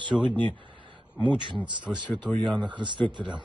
Сьогодні мучеництво святого Яна Хрестителя.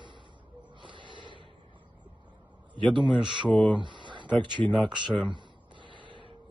Я думаю, що так чи інакше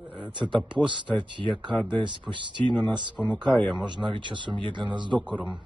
е, це та постать, яка десь постійно нас спонукає, може навіть часом є для нас докором.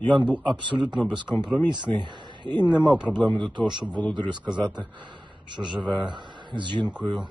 Йоанн був абсолютно безкомпромісний і не мав проблеми до того, щоб володарю сказати, що живе з жінкою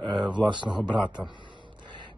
е, власного брата.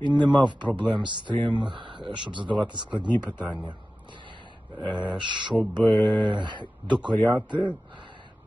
Він не мав проблем з тим, щоб задавати складні питання, е, щоб е, докоряти,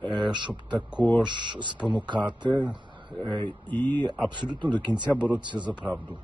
е, щоб також спонукати і абсолютно до кінця боротися за правду.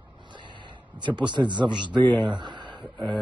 Ця постать завжди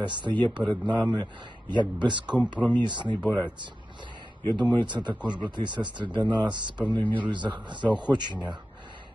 стає перед нами як безкомпромісний борець. Я думаю, це також, брати і сестри, для нас певною мірою заохочення.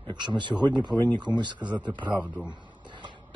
Якщо ми сьогодні повинні комусь сказати правду,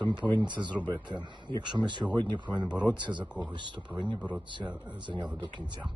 то ми повинні це зробити. Якщо ми сьогодні повинні боротися за когось, то повинні боротися за нього до кінця.